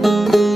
Música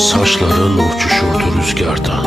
Saçların uçuşurdu rüzgardan.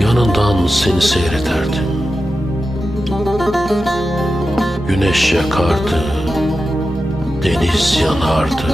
Yanından seni seyrederdim Güneş yakardı Deniz yanardı.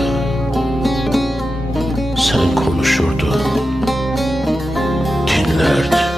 Sen konuşurdun Dinlerdim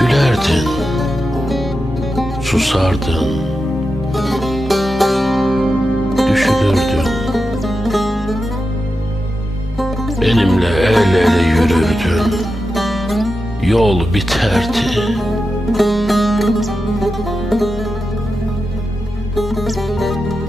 Gülerdin Susardın Benimle el ele yürürdün. Yol biterdi.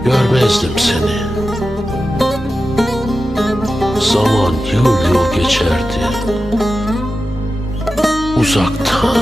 Görmezdim seni. Zaman yıl yıl geçerdi. Uzaktan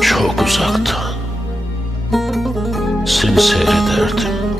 Çok uzaktan Seni seyrederdim